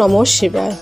নম শিবায়।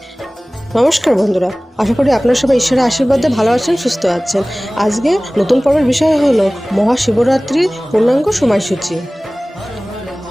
নমস্কার বন্ধুরা, আশা করি আপনারা সবাই ঈশ্বরের আশীর্বাদে ভালো আছেন, সুস্থ আছেন। আজকে নতুন পর্বের বিষয় হলো মহাশিবরাত্রির পূর্ণাঙ্গ সময়সূচি।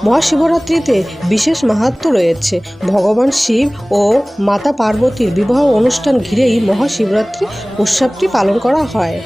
মহাশিবরাত্রিতে বিশেষ মাহাত্ম্য রয়েছে। ভগবান শিব ও মাতা পার্বতীর বিবাহ অনুষ্ঠান ঘিরেই মহাশিবরাত্রি উৎসবটি পালন করা হয়।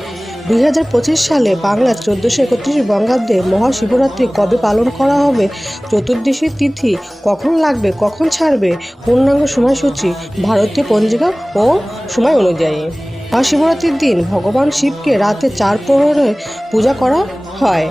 দুই হাজার পঁচিশ সালে বাংলার চোদ্দোশো একত্রিশ বঙ্গাব্দে মহাশিবরাত্রি কবে পালন করা হবে চতুর্দশী তিথি কখন লাগবে, কখন ছাড়বে, পূর্ণাঙ্গ সময়সূচি ভারতীয় পঞ্জিকা ও সময় অনুযায়ী। মহাশিবরাত্রির দিন ভগবান শিবকে রাতে চার প্রহরে পূজা করা হয়।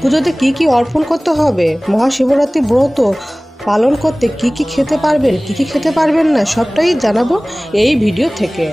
পুজোতে কি কি অর্পণ করতে হবে, মহাশিবরাত্রি ব্রত পালন করতে কি কি খেতে পারবেন, কি কি খেতে পারবেন না, সবটাই জানাব এই ভিডিও থেকে।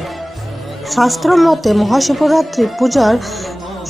শাস্ত্র মতে মহাশিবরাত্রি পূজার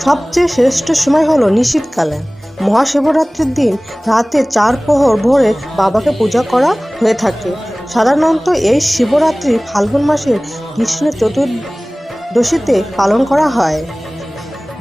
সবচেয়ে শ্রেষ্ঠ সময় হলো নিশীতকালে। মহাশিবরাত্রির দিন রাতে চার প্রহর ভোরে বাবাকে পূজা করা হয়ে থাকে। সাধারণত এই শিবরাত্রি ফাল্গুন মাসের কৃষ্ণ চতুর্দশীতে পালন করা হয়।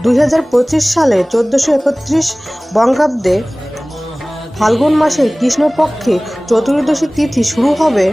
দুই হাজার পঁচিশ সালে চোদ্দোশো একত্রিশ বঙ্গাব্দে ফাল্গুন মাসের কৃষ্ণপক্ষে চতুর্দশী তিথি শুরু হবে।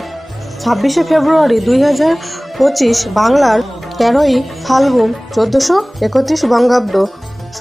ছাব্বিশে ফেব্রুয়ারি দুই হাজার পঁচিশ বাংলার তেরোই ফাল্গুন চোদ্দোশো একত্রিশ বঙ্গাব্দ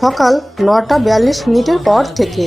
সকাল নটা বিয়াল্লিশ মিনিটের পর থেকে।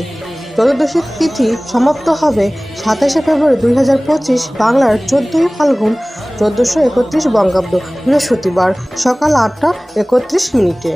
চতুর্দশী তিথি সমাপ্ত হবে সাতাশে ফেব্রুয়ারি দুই হাজার পঁচিশ বাংলার চোদ্দোই ফাল্গুন চোদ্দোশো একত্রিশ বঙ্গাব্দ বৃহস্পতিবার সকাল আটটা একত্রিশ মিনিটে।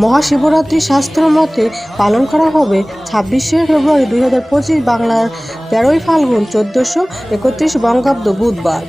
মহাশিবরাত্রি শাস্ত্র মতে পালন করা হবে ছাব্বিশে ফেব্রুয়ারি দুই হাজার পঁচিশ বাংলার তেরোই ফাল্গুন চোদ্দোশো একত্রিশ বঙ্গাব্দ বুধবার।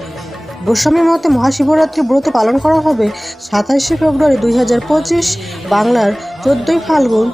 গোস্বামী মতে মহাশিবরাত্রি ব্রত পালন করা হবে সাতাশে ফেব্রুয়ারি দুই হাজার পঁচিশ বাংলার চোদ্দোই ফাল্গুন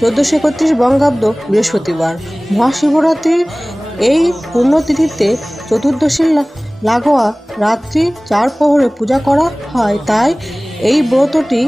চোদ্দোশো একত্রিশ বঙ্গাব্দ বৃহস্পতিবার। মহাশিবরাত্রির এই পুণ্যতিথিতে চতুর্দশী লাগোয়া রাত্রি চার প্রহরে পূজা করা হয়, তাই এই ব্রতটি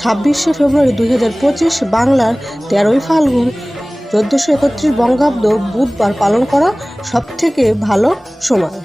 ছাব্বিশে ফেব্রুয়ারি দুই হাজার পঁচিশ বাংলার তেরোই ফাল্গুন চোদ্দোশো একত্রিশ বঙ্গাব্দ বুধবার পালন করা সবথেকে ভালো সময়।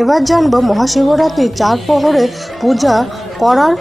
এবার জানব মহাশিবরাত্রি চার প্রহরে পূজা করার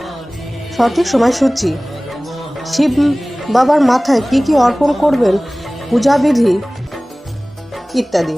সঠিক সময়সূচি। শিব বাবার মাথায় কি কি অর্পণ করবেন, পূজাবিধি ইত্যাদি।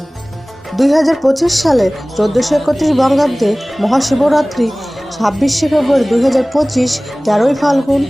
দুই হাজার পঁচিশ সালে চোদ্দোশো একত্রিশ বঙ্গাব্দে মহাশিবরাত্রি ছাব্বিশে ফেব্রুয়ারি দুই হাজার পঁচিশ তেরোই ফাল্গুন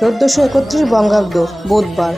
চোদ্দোশো একত্রিশ বঙ্গাব্দ, বুধবার।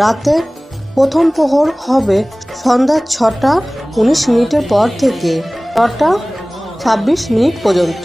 রাতে প্রথম প্রহর হবে সন্ধ্যা ছটা উনিশ মিনিটের পর থেকে, ছটা ছাব্বিশ মিনিট পর্যন্ত।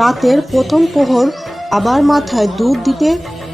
রাতের প্রথম প্রহর আবার মাথায় দুধ দিতে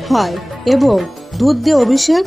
হয় এবং দুধ দিয়ে অভিষেক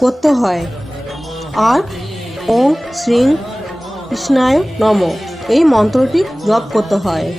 করতে হয়। আর ওম শ্রী কৃষ্ণায় নম। এই মন্ত্রটি জপ করতে হয়।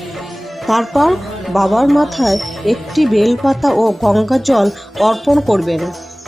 তারপর বাবার মাথায় একটি বেলপাতা ও গঙ্গা জল অর্পণ করবেন।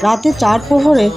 রাতে চার প্রহরে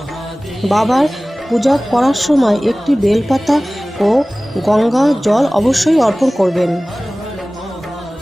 বাবার পূজা করার সময় একটি বেলপাতা ও গঙ্গা জল অবশ্যই অর্পণ করবেন।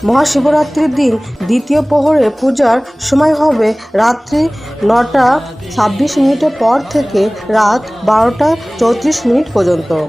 মহাশিবরাত্রির দিন দ্বিতীয় প্রহরে পূজার সময় হবে রাত্রি নটা ছাব্বিশ মিনিটের পর থেকে রাত বারোটা চৌত্রিশ মিনিট পর্যন্ত।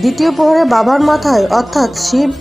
দ্বিতীয় প্রহরে বাবার মাথায় অর্থাৎ শিব,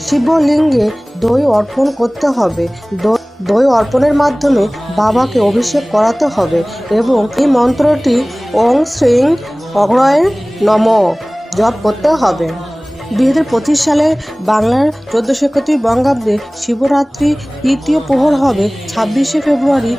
শিবলিঙ্গে দই অর্পণ করতে হবে। দই- দই অর্পণের মাধ্যমে বাবাকে অভিষেক করাতে হবে এবং এই মন্ত্রটি ওং শ্রীং অগ্রয় নম জপ করতে হবে। দুই হাজার পঁচিশ সালে বাংলার চোদ্দোশো একত্রিশ বঙ্গাব্দে শিবরাত্রি তৃতীয় প্রহর হবে ছাব্বিশে ফেব্রুয়ারি।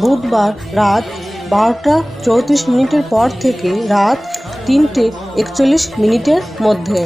বুধবার রাত বারোটা চৌত্রিশ মিনিটের পর থেকে রাত তিনটে একচল্লিশ মিনিটের মধ্যে।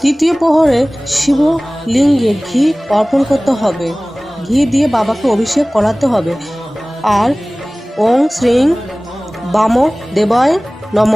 তৃতীয় প্রহরে শিবলিঙ্গে ঘি অর্পণ করতে হবে। ঘি দিয়ে বাবাকে অভিষেক করাতে হবে। আর ওং শ্রীং বাম দেবায় নম।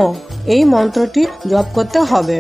এই মন্ত্রটি জপ করতে হবে।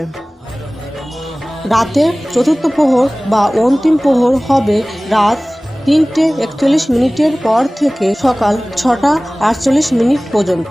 রাতে চতুর্থ প্রহর বা অন্তিম প্রহর হবে রাত তিনটে একচল্লিশ মিনিটের পর থেকে সকাল ছটা আটচল্লিশ মিনিট পর্যন্ত।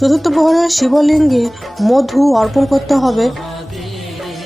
চতুর্থ প্রহরে শিবলিঙ্গে মধু অর্পণ করতে হবে।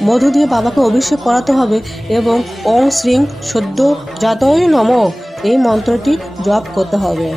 মধু দিয়ে বাবাকে অভিষেক করাতে হবে এবং ওং শ্রীং সদ্য জাতয় নম এই মন্ত্রটি জপ করতে হবে।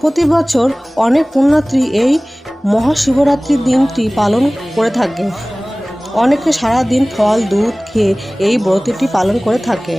প্রতি বছর অনেক পুণ্যার্থী এই মহাশিবরাত্রির দিনটি পালন করে থাকে। অনেকে সারা দিন ফল, দুধ খেয়ে এই ব্রতটি পালন করে থাকে।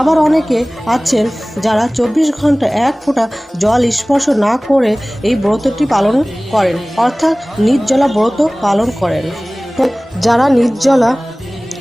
আবার অনেকে আছেন যারা চব্বিশ ঘণ্টা এক ফোঁটা জল স্পর্শ না করে এই ব্রতটি পালন করেন, অর্থাৎ নির্জলা ব্রত পালন করেন। তো যারা নির্জলা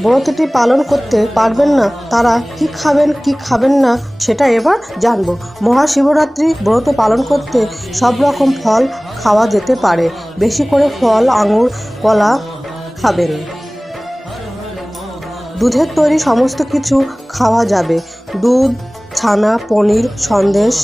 ব্রতটি পালন করতে পারবেন না, তারা কি খাবেন কি খাবেন না, সেটা এবার জানব। মহাশিবরাত্রি ব্রত পালন করতে সব রকম ফল খাওয়া যেতে পারে। বেশি করে ফল, আঙুর, কলা খাবেন। দুধের তৈরি সমস্ত কিছু খাওয়া যাবে। দুধ, ছানা, পনির, সন্দেশ,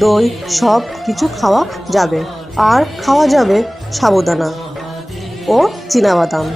দই, সব কিছু খাওয়া যাবে। আর খাওয়া যাবে সাবুদানা ও চীনাবাদাম।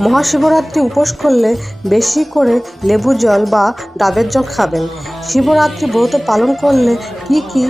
মহাশিবরাত্রি উপোস করলে বেশি করে লেবু জল বা ডাবের জল খাবেন। শিবরাত্রি ব্রত পালন করলে কি কি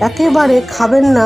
একেবারে খাবেন না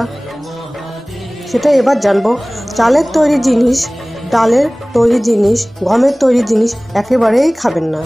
সেটা এবার জানব। চালের তৈরি জিনিস, ডালের তৈরি জিনিস, গমের তৈরি জিনিস একেবারেই খাবেন না।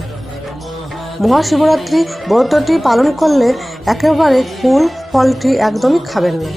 মহাশিবরাত্রি ব্রতটি পালন করলে একেবারে ফুল, ফলটি একদমই খাবেন না।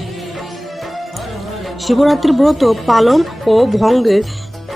শিবরাত্রি ব্রত পালন ও ভঙ্গের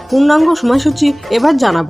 পূর্ণাঙ্গ সময়সূচি এবার জানাব।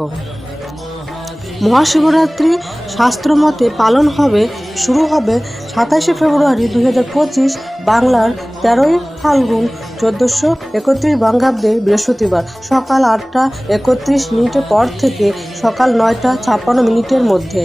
মহাশিবরাত্রি শাস্ত্রমতে পালন হবে, শুরু হবে সাতাশে ফেব্রুয়ারি দুই হাজার পঁচিশ বাংলার তেরোই ফাল্গুন চোদ্দোশো একত্রিশ বঙ্গাব্দে বৃহস্পতিবার সকাল আটটা একত্রিশ মিনিটের পর থেকে সকাল নয়টা ছাপ্পান্ন মিনিটের মধ্যে।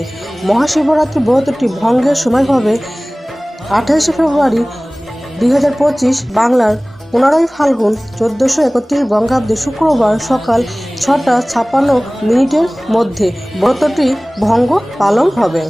মহাশিবরাত্রি ব্রতটি ভঙ্গের সময় হবে আঠাশে ফেব্রুয়ারি দুই হাজার পঁচিশ বাংলার পনেরোই ফাল্গুন চোদ্দোশো একত্রিশ বঙ্গাব্দে শুক্রবার সকাল ছটা ছাপ্পান্ন মিনিটের মধ্যে ব্রতটি ভঙ্গ পালন হবে।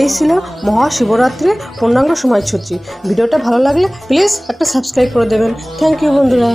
এই ছিল মহাশিবরাত্রির পূর্ণাঙ্গ সময়সূচি। ভিডিওটা ভালো লাগলে প্লিজ একটা সাবস্ক্রাইব করে দেবেন। থ্যাংক ইউ বন্ধুরা।